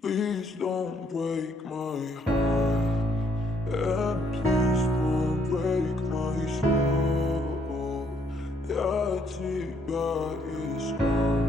Please don't break my heart. And please don't break my soul. Я тебя искал.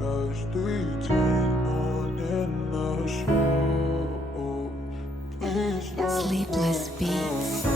Каждый день, но не нашел. Please don't Sleepless Beats.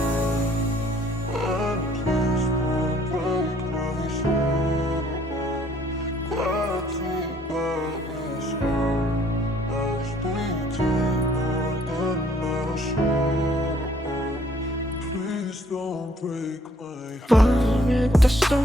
Pamiętasz to,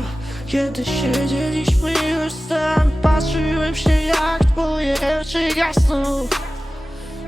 kiedy siedzieliśmy już tam Patrzyłem się jak twoje oczy gasną.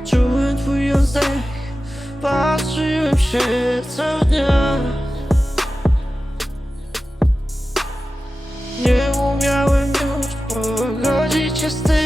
Czułem twój oddech. Patrzyłem się co dnia. Nie umiałem już pogodzić się z tym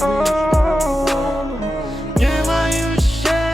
Nie ma już się,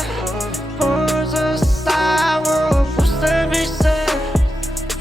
pozostało. Puste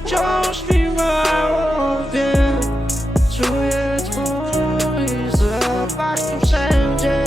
Wciąż mi mało wiem Czuję twój zapach wszędzie.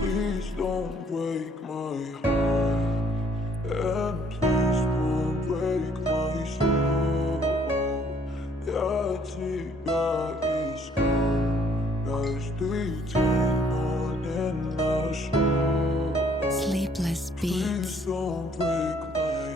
Please don't break my heart. And please don't break my soul. Ja Знаєш, ти тіло не нашла Sleepless beats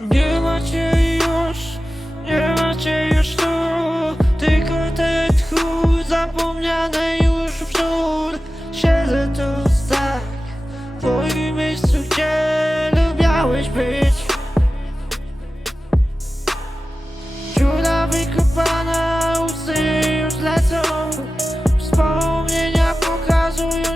Дівочі, юж?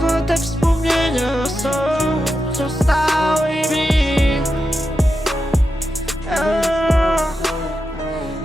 Tylko te wspomnienia są Zostały mi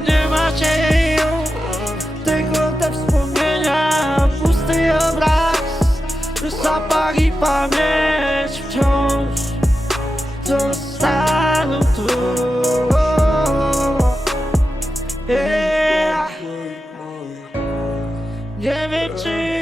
Nie macie już Tylko te wspomnienia Pusty obraz Zapach i pamięć wciąż Zostaną tu yeah. Nie wiem czy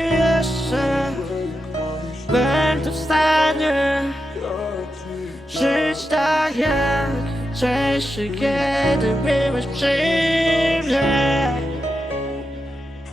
Jak wcześniej Kiedy byłeś przy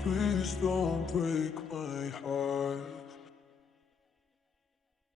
Please don't break my heart.